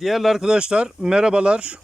Değerli arkadaşlar merhabalar.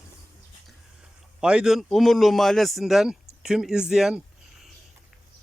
Aydın Umurlu Mahallesi'nden tüm izleyen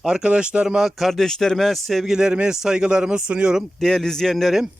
arkadaşlarıma, kardeşlerime sevgilerimi, saygılarımı sunuyorum değerli izleyenlerim.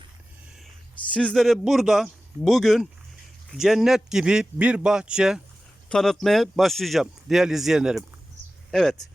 Sizlere burada bugün cennet gibi bir bahçe tanıtmaya başlayacağım değerli izleyenlerim. Evet.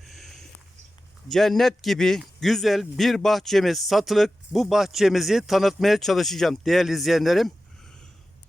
Cennet gibi güzel bir bahçemiz satılık. Bu bahçemizi tanıtmaya çalışacağım değerli izleyenlerim.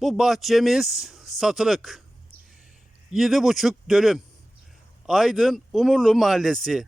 Bu bahçemiz satılık. 7,5 dönüm. Aydın Umurlu Mahallesi.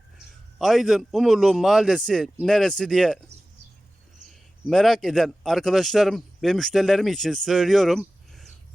Aydın Umurlu Mahallesi neresi diye merak eden arkadaşlarım ve müşterilerim için söylüyorum.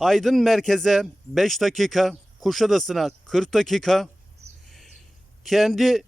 Aydın merkeze 5 dakika, Kuşadası'na 40 dakika. Kendi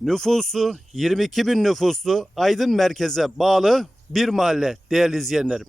nüfusu 22 bin nüfuslu Aydın merkeze bağlı bir mahalle değerli izleyenlerim.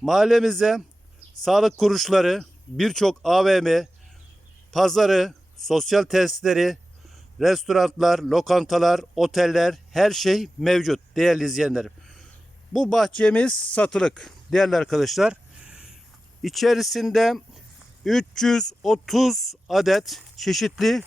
Mahallemize sağlık kuruluşları, birçok AVM, pazarı, sosyal tesisleri, restoranlar, lokantalar, oteller her şey mevcut değerli izleyenlerim. Bu bahçemiz satılık değerli arkadaşlar. İçerisinde 330 adet çeşitli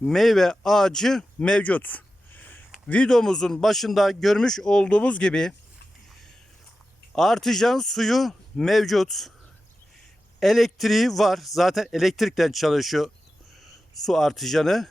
meyve ağacı mevcut. Videomuzun başında görmüş olduğumuz gibi Artijan suyu mevcut. Elektriği var. Zaten elektrikten çalışıyor su artijanı.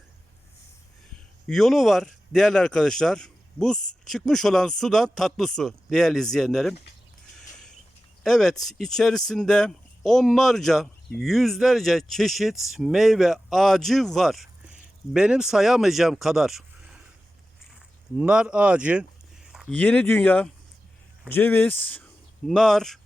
Yolu var değerli arkadaşlar. Bu çıkmış olan su da tatlı su değerli izleyenlerim. Evet içerisinde onlarca yüzlerce çeşit meyve ağacı var. Benim sayamayacağım kadar nar ağacı, yeni dünya, ceviz, nar,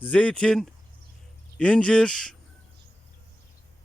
zeytin, incir,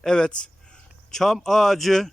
evet, çam ağacı,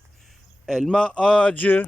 elma ağacı,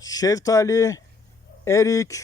şeftali, erik,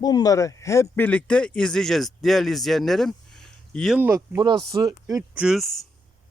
bunları hep birlikte izleyeceğiz değerli izleyenlerim. Yıllık burası 300,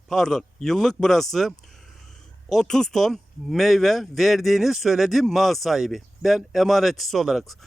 pardon, yıllık burası 30 ton meyve verdiğini söyledi mal sahibi. Ben emanetçisi olarak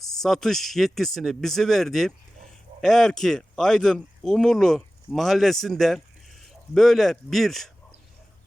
satış yetkisini bize verdi. Eğer ki Aydın Umurlu mahallesinde böyle bir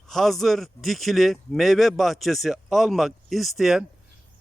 hazır dikili meyve bahçesi almak isteyen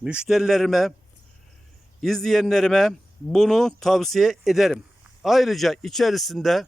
müşterilerime, izleyenlerime bunu tavsiye ederim. Ayrıca içerisinde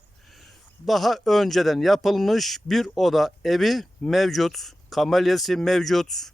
daha önceden yapılmış bir oda evi mevcut. Kamalyesi mevcut.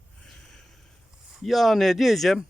Yani diyeceğim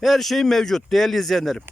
her şey mevcut değerli izleyenlerim.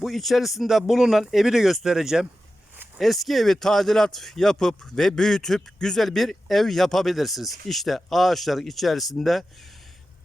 Bu içerisinde bulunan evi de göstereceğim. Eski evi tadilat yapıp ve büyütüp güzel bir ev yapabilirsiniz. İşte ağaçların içerisinde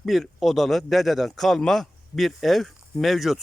bir odalı dededen kalma bir ev mevcut.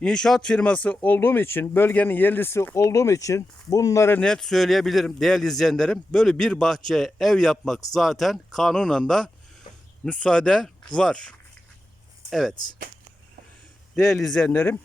İnşaat firması olduğum için, bölgenin yerlisi olduğum için bunları net söyleyebilirim değerli izleyenlerim. Böyle bir bahçeye ev yapmak zaten kanunen da müsaade var. Evet. Değerli izleyenlerim.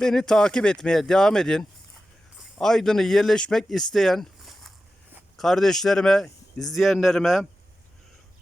Beni takip etmeye devam edin. Aydın'ı yerleşmek isteyen kardeşlerime, izleyenlerime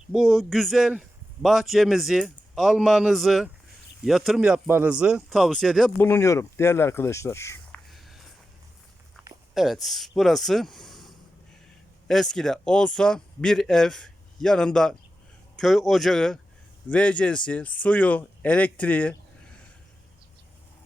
bu güzel bahçemizi almanızı, yatırım yapmanızı tavsiyede bulunuyorum değerli arkadaşlar. Evet, burası eskide olsa bir ev, yanında köy ocağı, VC'si, suyu, elektriği,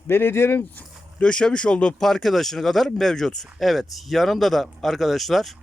belediyenin döşemiş olduğu park taşına kadar mevcut. Evet, yanında da arkadaşlar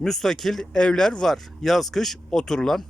müstakil evler var. Yaz kış oturulan.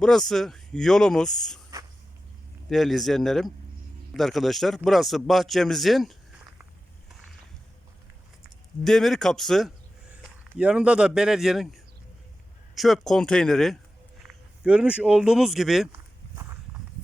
Burası yolumuz. Değerli izleyenlerim. Arkadaşlar burası bahçemizin demir kapısı. Yanında da belediyenin çöp konteyneri. Görmüş olduğumuz gibi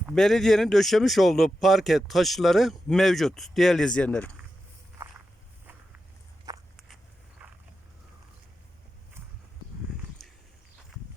belediyenin döşemiş olduğu parke taşları mevcut değerli izleyenlerim.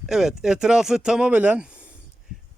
Evet etrafı tamamen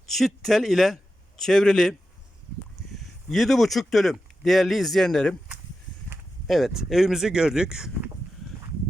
çit tel ile çevrili 7,5 dönüm değerli izleyenlerim. Evet evimizi gördük.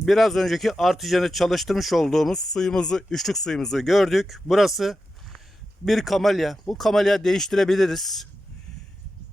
Biraz önceki artıcanı çalıştırmış olduğumuz suyumuzu, üçlük suyumuzu gördük. Burası bir kamelya. Bu kamelya değiştirebiliriz.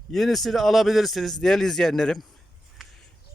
Yenisini alabilirsiniz değerli izleyenlerim.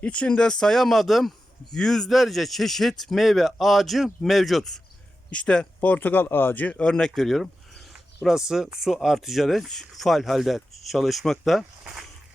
İçinde sayamadığım yüzlerce çeşit meyve ağacı mevcut. İşte portakal ağacı örnek veriyorum. Burası su artıcıları faal halde çalışmakta.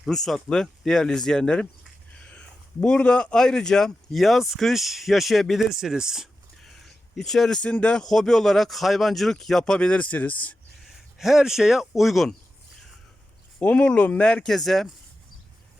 Ruhsatlı değerli izleyenlerim. Burada ayrıca yaz kış yaşayabilirsiniz. İçerisinde hobi olarak hayvancılık yapabilirsiniz. Her şeye uygun. Umurlu merkeze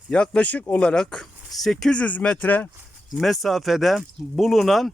yaklaşık olarak 800 metre mesafede bulunan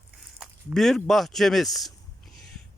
bir bahçemiz.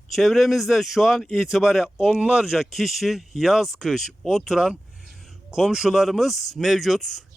Çevremizde şu an itibariyle onlarca kişi yaz kış oturan komşularımız mevcut.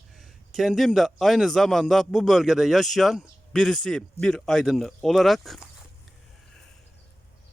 Kendim de aynı zamanda bu bölgede yaşayan birisiyim. Bir aydınlı olarak.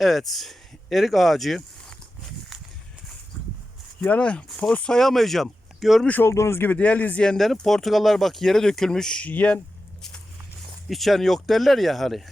Evet. Erik ağacı. Yani po- sayamayacağım. Görmüş olduğunuz gibi değerli izleyenlerim portakallar bak yere dökülmüş. Yiyen içen yok derler ya hani.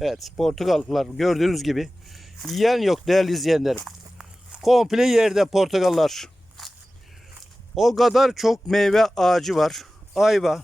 Evet portakallar gördüğünüz gibi yiyen yok değerli izleyenlerim. Komple yerde portakallar. O kadar çok meyve ağacı var. Ayva,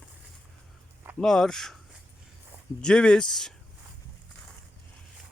nar, ceviz,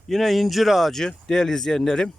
yine incir ağacı değerli izleyenlerim.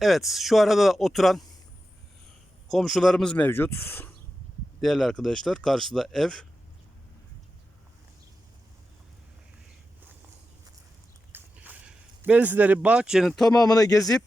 Evet şu arada da oturan komşularımız mevcut. Değerli arkadaşlar karşıda ev. Ben sizleri bahçenin tamamını gezip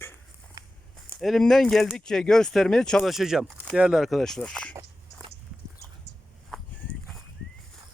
elimden geldikçe göstermeye çalışacağım değerli arkadaşlar.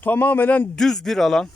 Tamamen düz bir alan.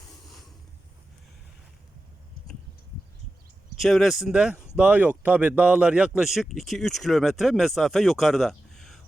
Çevresinde dağ yok. Tabi dağlar yaklaşık 2-3 kilometre mesafe yukarıda.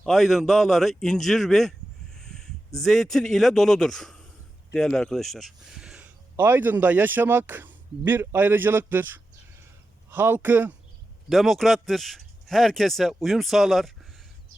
Aydın dağları incir ve zeytin ile doludur değerli arkadaşlar. Aydın'da yaşamak bir ayrıcalıktır. Halkı demokrattır. Herkese uyum sağlar.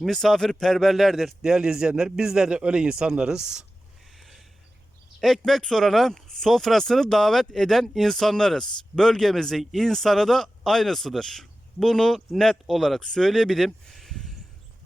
Misafirperverlerdir değerli izleyenler. Bizler de öyle insanlarız. Ekmek sorana sofrasını davet eden insanlarız. Bölgemizin insanı da aynısıdır. Bunu net olarak söyleyebilirim.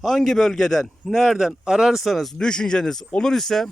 Hangi bölgeden, nereden ararsanız düşünceniz olur ise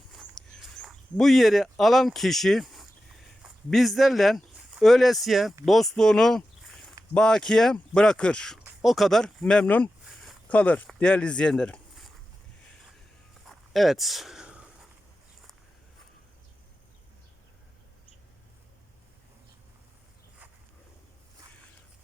bu yeri alan kişi bizlerle öylesiye dostluğunu bakiye bırakır. O kadar memnun kalır değerli izleyenlerim. Evet.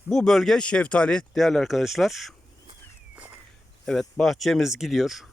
Bu bölge şeftali değerli arkadaşlar. Evet bahçemiz gidiyor.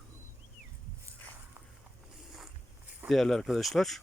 Değerli arkadaşlar.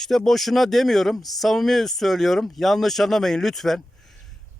İşte boşuna demiyorum. Samimi söylüyorum. Yanlış anlamayın lütfen.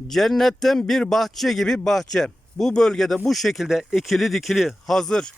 Cennetten bir bahçe gibi bahçe. Bu bölgede bu şekilde ekili dikili hazır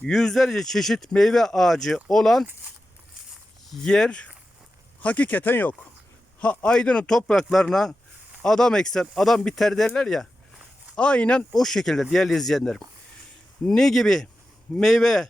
yüzlerce çeşit meyve ağacı olan yer hakikaten yok. Ha, Aydın'ın topraklarına adam eksen adam biter derler ya. Aynen o şekilde değerli izleyenlerim. Ne gibi meyve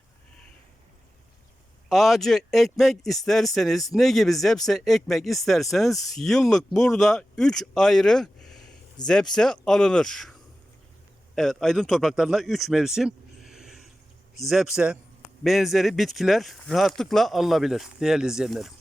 ağacı ekmek isterseniz ne gibi zepse ekmek isterseniz yıllık burada 3 ayrı zepse alınır. Evet Aydın topraklarında 3 mevsim zepse benzeri bitkiler rahatlıkla alınabilir değerli izleyenlerim.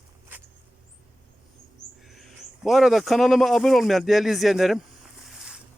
Bu arada kanalıma abone olmayan değerli izleyenlerim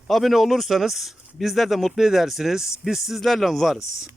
abone olursanız bizler de mutlu edersiniz. Biz sizlerle varız.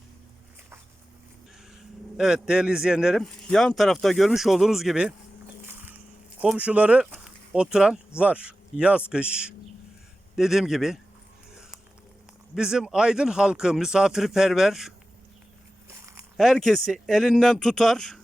Evet değerli izleyenlerim yan tarafta görmüş olduğunuz gibi komşuları oturan var. Yaz kış dediğim gibi bizim Aydın halkı misafirperver herkesi elinden tutar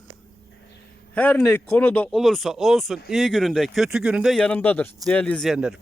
her ne konuda olursa olsun iyi gününde kötü gününde yanındadır değerli izleyenlerim.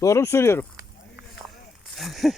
Doğru mu söylüyorum?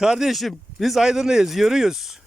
Kardeşim biz Aydınlıyız, yürüyüz.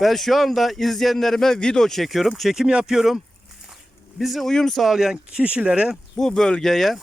Ben şu anda izleyenlerime video çekiyorum, çekim yapıyorum. Bizi uyum sağlayan kişilere bu bölgeye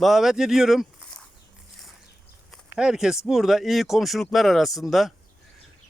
davet ediyorum. Herkes burada iyi komşuluklar arasında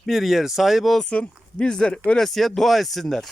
bir yer sahip olsun. bizler ölesiye dua etsinler.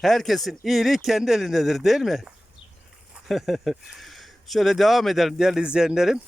Herkesin iyiliği kendi elindedir değil mi? Şöyle devam edelim değerli izleyenlerim.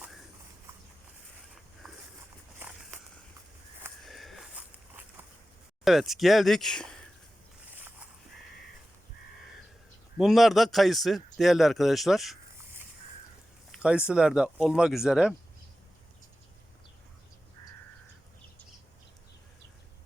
Evet geldik. Bunlar da kayısı değerli arkadaşlar. Kayısılar da olmak üzere.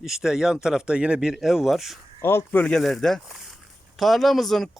İşte yan tarafta yine bir ev var. Alt bölgelerde tarlamızın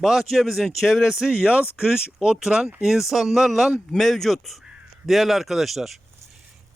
bahçemizin çevresi yaz kış oturan insanlarla mevcut. Değerli arkadaşlar.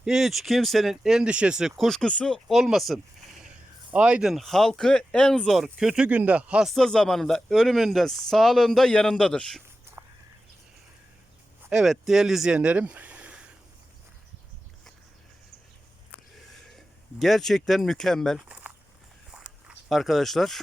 Hiç kimsenin endişesi, kuşkusu olmasın. Aydın halkı en zor, kötü günde, hasta zamanında, ölümünde, sağlığında yanındadır. Evet değerli izleyenlerim. Gerçekten mükemmel. Arkadaşlar.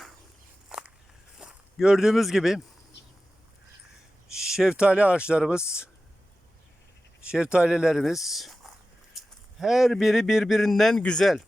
Gördüğümüz gibi şeftali ağaçlarımız, şeftalilerimiz her biri birbirinden güzel.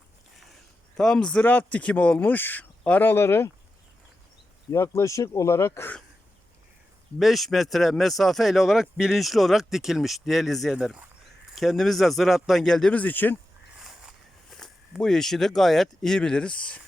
Tam ziraat dikimi olmuş. Araları yaklaşık olarak 5 metre mesafe ile olarak bilinçli olarak dikilmiş değerli izleyenlerim. Kendimiz de ziraattan geldiğimiz için bu işi de gayet iyi biliriz.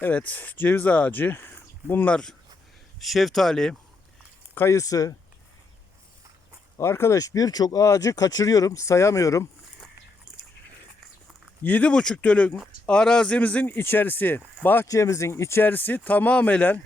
Evet ceviz ağacı bunlar şeftali kayısı arkadaş birçok ağacı kaçırıyorum sayamıyorum. 7,5 dönüm arazimizin içerisi, bahçemizin içerisi tamamen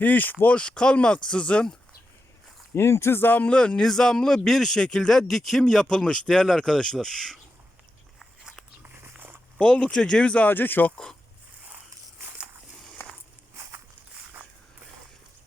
hiç boş kalmaksızın intizamlı, nizamlı bir şekilde dikim yapılmış değerli arkadaşlar. Oldukça ceviz ağacı çok.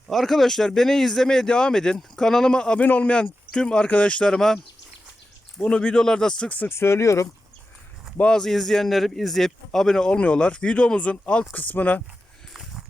Arkadaşlar beni izlemeye devam edin. Kanalıma abone olmayan tüm arkadaşlarıma bunu videolarda sık sık söylüyorum. Bazı izleyenlerim izleyip abone olmuyorlar. Videomuzun alt kısmına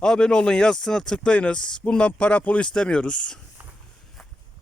abone olun yazısına tıklayınız. Bundan para pul istemiyoruz.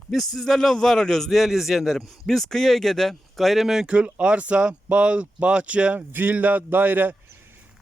Biz sizlerle var oluyoruz değerli izleyenlerim. Biz Kıyı Ege'de gayrimenkul, arsa, bağ, bahçe, villa, daire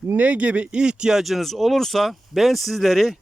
ne gibi ihtiyacınız olursa ben sizleri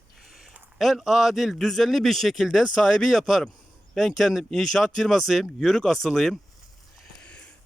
en adil, düzenli bir şekilde sahibi yaparım. Ben kendim inşaat firmasıyım, yörük asılıyım.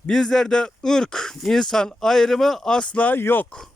Bizlerde ırk, insan ayrımı asla yok.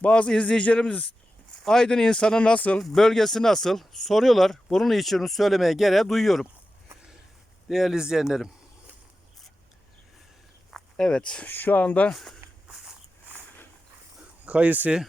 Bazı izleyicilerimiz Aydın insanı nasıl, bölgesi nasıl soruyorlar. Bunun için söylemeye gereği duyuyorum. Değerli izleyenlerim. Evet, şu anda kayısı,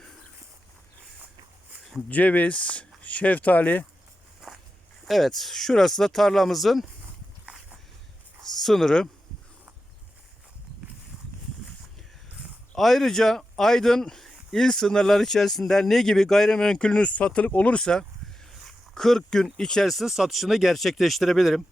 ceviz, şeftali. Evet, şurası da tarlamızın sınırı. Ayrıca Aydın il sınırları içerisinde ne gibi gayrimenkulünüz satılık olursa 40 gün içerisinde satışını gerçekleştirebilirim.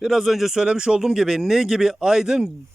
Biraz önce söylemiş olduğum gibi ne gibi Aydın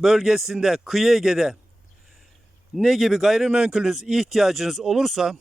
bölgesinde, kıyı Ege'de ne gibi gayrimenkulünüz ihtiyacınız olursa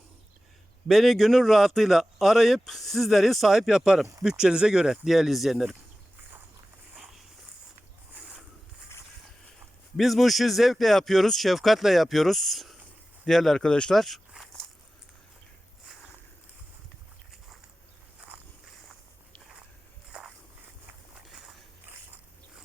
beni gönül rahatlığıyla arayıp sizleri sahip yaparım. Bütçenize göre değerli izleyenlerim. Biz bu işi zevkle yapıyoruz, şefkatle yapıyoruz. Değerli arkadaşlar.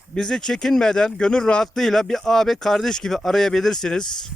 Bizi çekinmeden, gönül rahatlığıyla bir abi kardeş gibi arayabilirsiniz.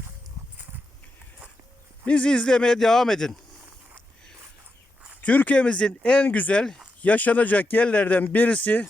Bizi izlemeye devam edin. Türkiye'mizin en güzel yaşanacak yerlerden birisi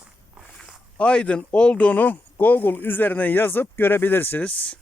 Aydın olduğunu Google üzerinden yazıp görebilirsiniz.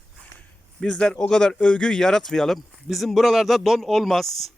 Bizler o kadar övgü yaratmayalım. Bizim buralarda don olmaz.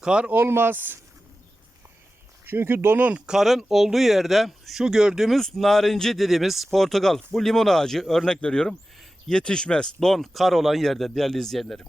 Kar olmaz. Çünkü donun, karın olduğu yerde şu gördüğümüz narinci dediğimiz portakal, bu limon ağacı örnek veriyorum. Yetişmez. Don, kar olan yerde değerli izleyenlerim.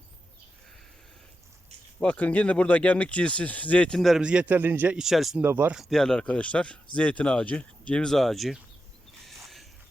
Bakın yine burada gemlik cinsi zeytinlerimiz yeterlince içerisinde var değerli arkadaşlar. Zeytin ağacı, ceviz ağacı.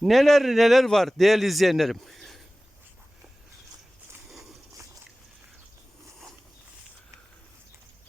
Neler neler var değerli izleyenlerim.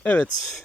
Evet.